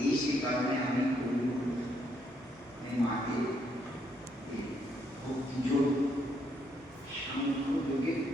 এই কারণে আমি মাকে ভক্তি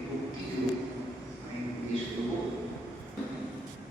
ভক্তি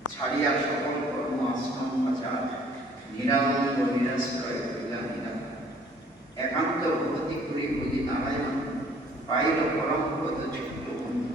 ছাড়িয়া সকল আশ্রম আচার নিরানন্দ নিরাশ্রয় করিলাম নিরাম একান্ত ভগতি করে বলি নারায়ণ, পাইল পরম পদ বন্ধু।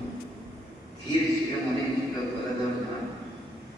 ধীর ছিল মনে ছিল বলদম না,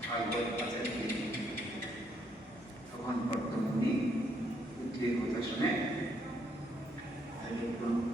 ভাগবত দিয়ে তখন বর্তমানে পুত্রের কথা শুনে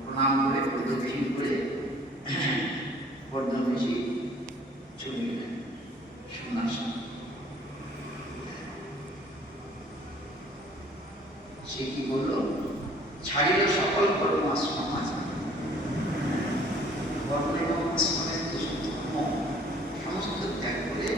প্রণাম করে, প্রদক্ষিণ করে বর্ধমেশী চলে গেলেন সন্ন্যাসী সে কি বলল? ছাড়িল সকল কর্ম আশ্রম আছে। সমস্ত ত্যাগ করে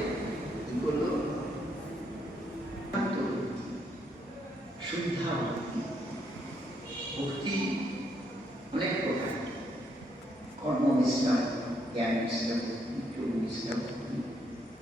কি করল শুদ্ধা ভক্তি ভক্তি অনেক প্রকার কর্ম বিশ্রাম জ্ঞান বিশ্রাম যোগ বিশ্রাম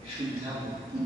শুদ্ধা ভক্তি